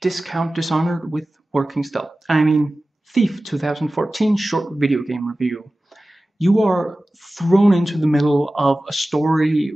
discount Dishonored with working stealth. I mean, Thief 2014 short video game review. You are thrown into the middle of a story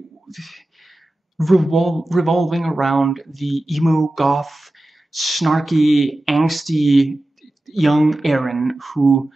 revol revolving around the emo, goth, snarky, angsty young Erin who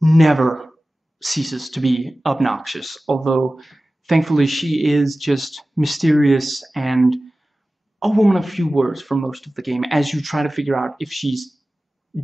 never ceases to be obnoxious, although thankfully she is just mysterious and a woman of few words for most of the game as you try to figure out if she's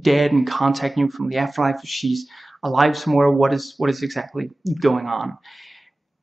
dead and contacting you from the afterlife, if she's alive somewhere, what is what is exactly going on.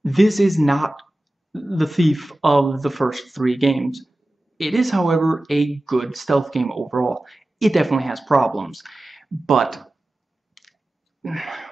This is not the thief of the first three games. It is, however, a good stealth game overall. It definitely has problems, but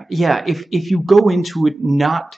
yeah, if if you go into it not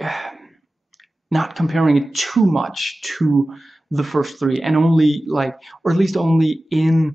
not comparing it too much to the first three and only like or at least only in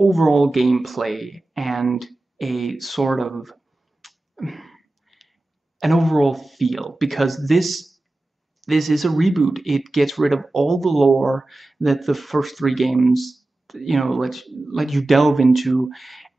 overall gameplay and a sort of an overall feel because this this is a reboot. It gets rid of all the lore that the first three games you know let let you delve into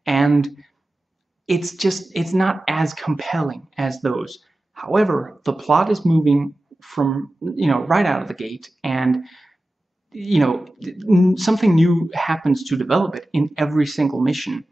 and it's just it's not as compelling as those. However the plot is moving from you know right out of the gate and you know something new happens to develop it in every single mission.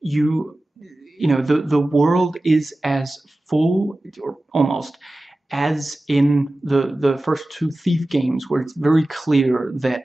You you know the the world is as full or almost as in the the first two thief games where it's very clear that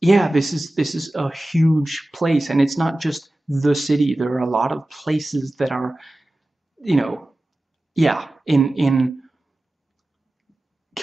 yeah this is this is a huge place. And it's not just the city. There are a lot of places that are you know yeah in in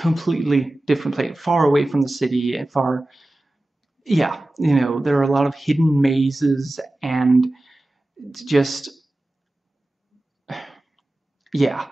completely different place far away from the city and far yeah you know there are a lot of hidden mazes and just yeah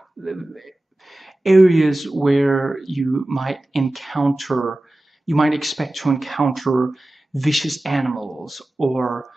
areas where you might encounter you might expect to encounter vicious animals or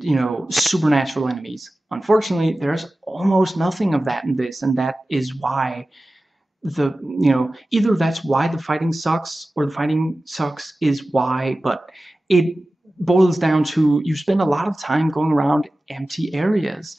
you know supernatural enemies. Unfortunately there's almost nothing of that in this and that is why the you know either that's why the fighting sucks or the fighting sucks is why but it boils down to you spend a lot of time going around empty areas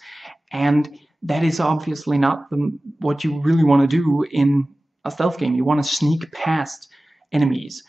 and that is obviously not the, what you really want to do in a stealth game. You want to sneak past enemies.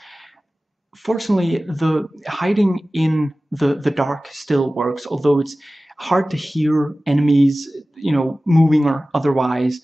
Fortunately, the hiding in the, the dark still works, although it's hard to hear enemies, you know, moving or otherwise.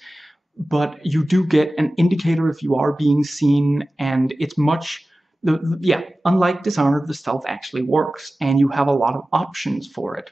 But you do get an indicator if you are being seen, and it's much the, the, yeah, unlike Dishonored, the stealth actually works, and you have a lot of options for it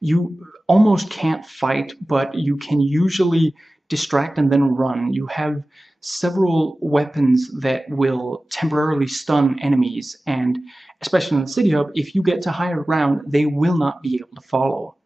you almost can't fight, but you can usually distract and then run. You have several weapons that will temporarily stun enemies, and especially in the City Hub, if you get to higher ground, they will not be able to follow.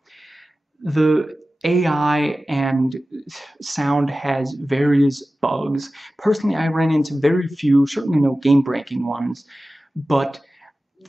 The AI and sound has various bugs. Personally, I ran into very few, certainly no game-breaking ones, but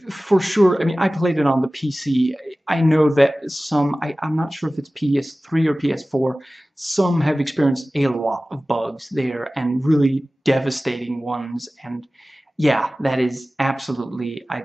for sure, I mean, I played it on the PC. I know that some, I, I'm not sure if it's PS3 or PS4, some have experienced a lot of bugs there and really devastating ones. And yeah, that is absolutely, I,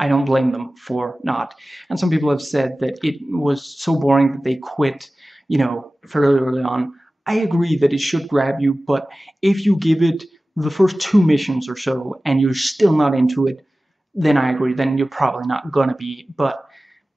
I don't blame them for not. And some people have said that it was so boring that they quit, you know, fairly early on. I agree that it should grab you, but if you give it the first two missions or so and you're still not into it, then I agree, then you're probably not gonna be. But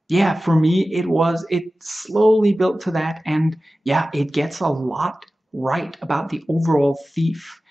yeah, for me, it was, it slowly built to that, and yeah, it gets a lot right about the overall Thief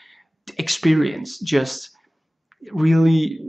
experience, just really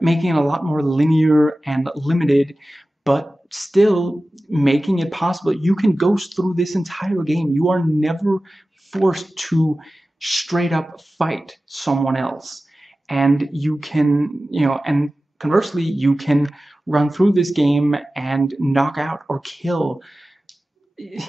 making it a lot more linear and limited, but still making it possible. You can go through this entire game. You are never forced to straight up fight someone else and you can, you know, and conversely, you can run through this game and knock out or kill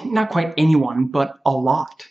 not quite anyone, but a lot.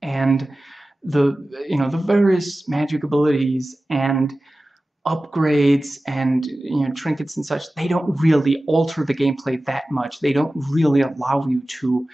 And the, you know, the various magic abilities and upgrades and you know trinkets and such they don't really alter the gameplay that much they don't really allow you to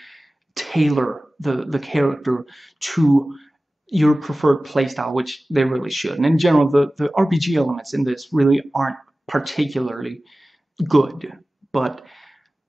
tailor the the character to your preferred playstyle, which they really should. And in general, the, the RPG elements in this really aren't particularly good. But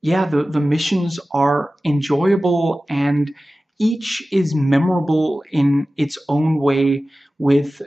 yeah, the, the missions are enjoyable and each is memorable in its own way with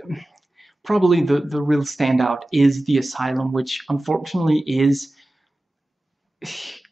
probably the, the real standout is the Asylum, which unfortunately is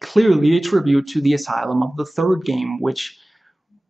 clearly a tribute to the Asylum of the third game, which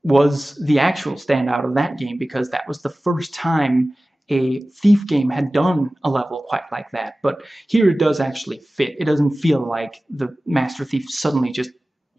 was the actual standout of that game because that was the first time a Thief game had done a level quite like that. But here it does actually fit. It doesn't feel like the Master Thief suddenly just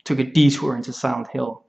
took a detour into Silent Hill.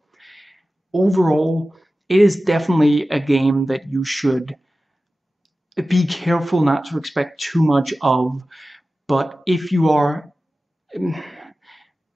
Overall, it is definitely a game that you should be careful not to expect too much of, but if you are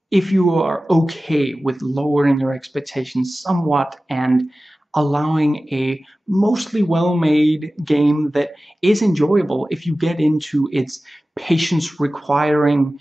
if you are okay with lowering your expectations somewhat and allowing a mostly well-made game that is enjoyable if you get into its patience requiring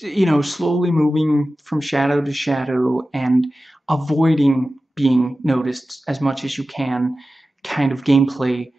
you know slowly moving from shadow to shadow and avoiding being noticed as much as you can kind of gameplay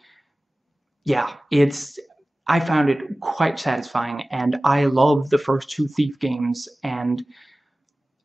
yeah it's I found it quite satisfying and I love the first two Thief games and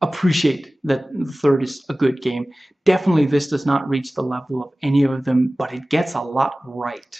appreciate that the third is a good game. Definitely this does not reach the level of any of them, but it gets a lot right.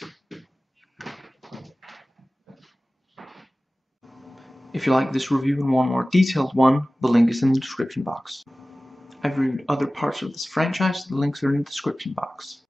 If you like this review and want a more detailed one, the link is in the description box. I've reviewed other parts of this franchise, the links are in the description box.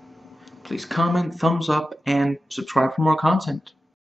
Please comment, thumbs up, and subscribe for more content.